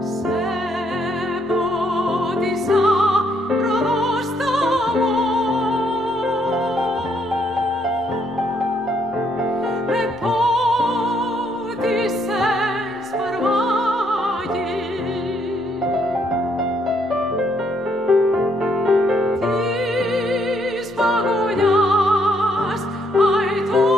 So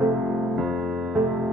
Thank you.